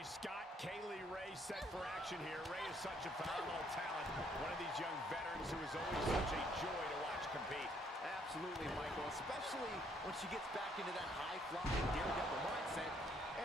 Corey Scott, Kay Lee Ray set for action here. Ray is such a phenomenal talent. One of these young veterans who is always such a joy to watch compete. Absolutely, Michael, especially when she gets back into that high-flying, daredevil mindset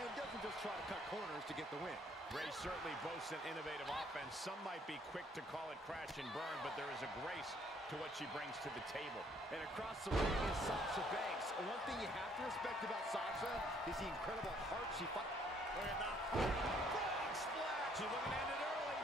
and doesn't just try to cut corners to get the win. Ray certainly boasts an innovative offense. Some might be quick to call it crash and burn, but there is a grace to what she brings to the table. And across the ring is Sasha Banks. One thing you have to respect about Sasha is the incredible heart she fights. Look at that. Frog splash. She's looking to it early.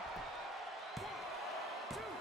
One, two.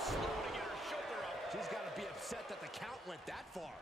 Slow to get her shoulder up. She's got to be upset that the count went that far.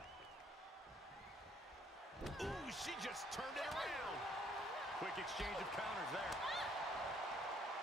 Ooh, she just turned it around. Quick exchange of counters there.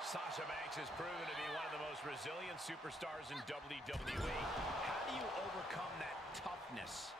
Sasha Banks has proven to be one of the most resilient superstars in WWE. How do you overcome that toughness?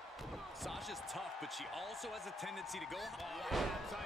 Sasha's tough, but she also has a tendency to go... Oh, yeah,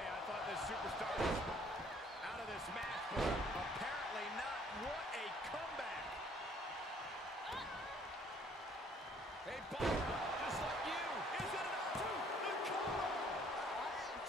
Hey, Byron, just like you. Is it enough to the cover?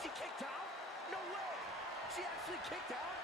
She kicked out? No way. She actually kicked out?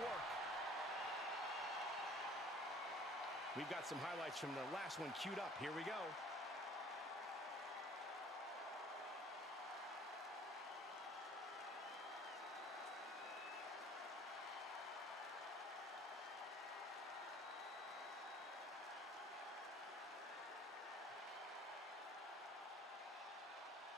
Work. We've got some highlights from the last one queued up. Here we go.